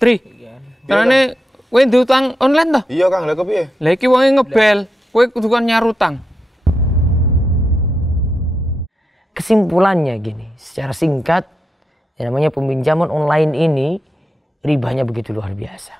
Tri. Karena kowe diutang online toh? Iya Kang, lha kepiye? Lah iki wonge ngebel. Kowe kudu kan nyarutang. Kesimpulannya gini, secara singkat, yang namanya peminjaman online ini ribanya begitu luar biasa.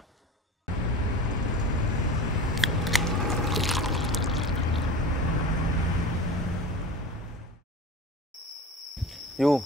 Yo,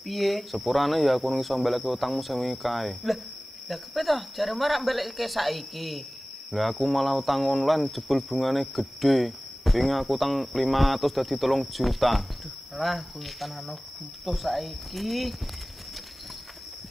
Piye? sepurane ya aku iso mbaleke utangmu sing wingi kae. Lah, lah kepe to? Jare marak balik ke saiki. Lah aku malah utang online jebul bungane gede. Wingi aku utang 500 dadi 3 juta. Lah, kuwi tanahno butuh saiki.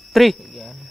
Tri.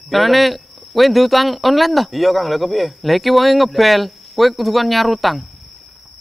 Karena kowe diutang online toh? Iya Kang, lha kepiye? Lah iki wonge ngebel. Kowe kudu kan nyarutang.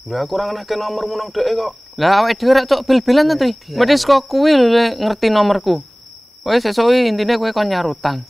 Lah aku ora ngenehke nomormu nang dhek kok. Lah awake dhewe rek cok bil-bilan to, Tri. Berarti saka kuwi lho ngerti nomorku. Kowe sesuk intine kowe kon nyarutang.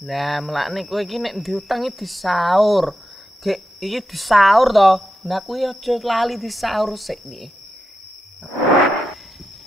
Lah, melakne kowe iki nek diutang iki disaur. Gek iki disaur to. Nah kuwi aja lali disaur sik nih.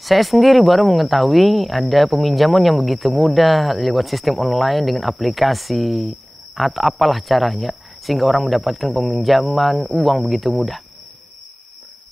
Saya sendiri baru mengetahui ada peminjaman yang begitu mudah lewat sistem online dengan aplikasi atau apalah caranya sehingga orang mendapatkan peminjaman uang begitu mudah.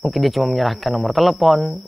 Mungkin dia cuma menyerahkan nomor telepon,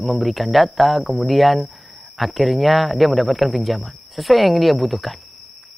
memberikan data, kemudian akhirnya dia mendapatkan pinjaman sesuai yang dia butuhkan.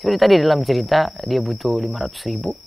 Seperti tadi dalam cerita dia butuh 500 ribu,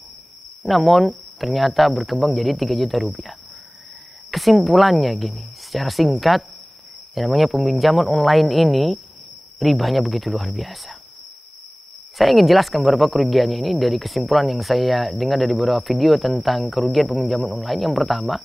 namun ternyata berkembang jadi 3 juta rupiah. Kesimpulannya gini, secara singkat, yang namanya peminjaman online ini ribanya begitu luar biasa. Saya ingin jelaskan beberapa kerugiannya ini dari kesimpulan yang saya dengar dari beberapa video tentang kerugian peminjaman online. Yang pertama,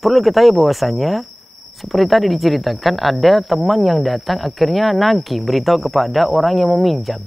perlu ketahui bahwasanya seperti tadi diceritakan ada teman yang datang akhirnya nagih beritahu kepada orang yang meminjam.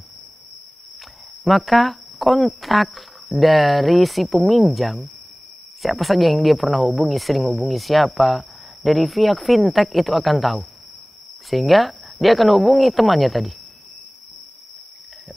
Maka kontak dari si peminjam siapa saja yang dia pernah hubungi, sering hubungi siapa, dari pihak fintech itu akan tahu. Sehingga dia akan hubungi temannya tadi.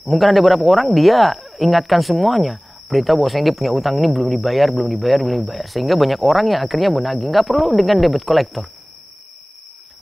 Mungkin ada beberapa orang dia ingatkan semuanya. Beritahu bahwasanya dia punya utang ini belum dibayar, belum dibayar, belum dibayar. Sehingga banyak orang yang akhirnya menagih. Nggak perlu dengan debit kolektor.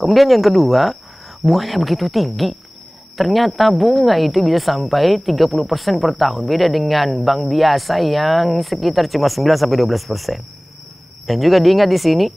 Kemudian yang kedua, bunganya begitu tinggi. Ternyata bunga itu bisa sampai 30% per tahun. Beda dengan bank biasa yang sekitar cuma 9 sampai 12%. Dan juga diingat di sini,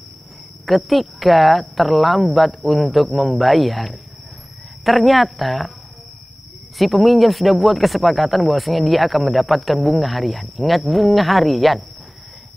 ketika terlambat untuk membayar, ternyata si peminjam sudah buat kesepakatan bahwasanya dia akan mendapatkan bunga harian. Ingat bunga harian.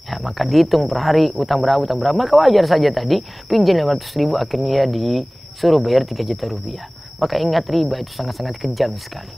Ya, maka dihitung per hari utang berapa utang berapa maka wajar saja tadi pinjam 500 ribu akhirnya disuruh bayar 3 juta rupiah maka ingat riba itu sangat-sangat kejam sekali.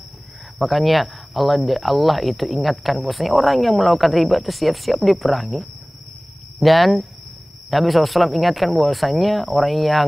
Makanya Allah Allah itu ingatkan bahwasanya orang yang melakukan riba itu siap-siap diperangi. Dan Nabi SAW ingatkan bahwasanya orang yang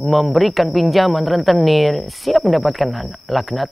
memberikan pinjaman rentenir siap mendapatkan laknat.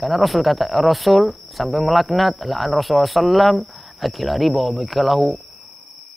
Karena Rasul kata Rasul sampai melaknat la'an Rasulullah SAW akila riba wa bikalahu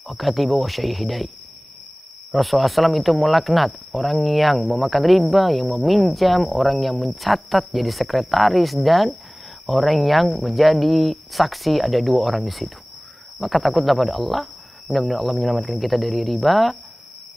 wa katiba wa syahidai Rasulullah SAW itu melaknat orang yang memakan riba, yang meminjam, orang yang mencatat jadi sekretaris dan orang yang menjadi saksi ada dua orang di situ. Maka takutlah pada Allah, mudah-mudahan Allah menyelamatkan kita dari riba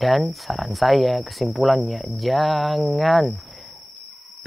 dan saran saya kesimpulannya jangan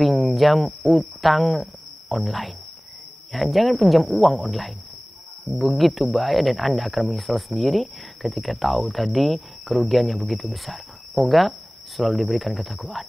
pinjam utang online. Ya, jangan pinjam uang online begitu bahaya dan Anda akan menyesal sendiri ketika tahu tadi kerugian yang begitu besar. Moga selalu diberikan ketakwaan.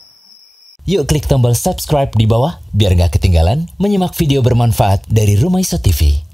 Yuk klik tombol subscribe di bawah biar nggak ketinggalan menyimak video bermanfaat dari Rumah Iso TV.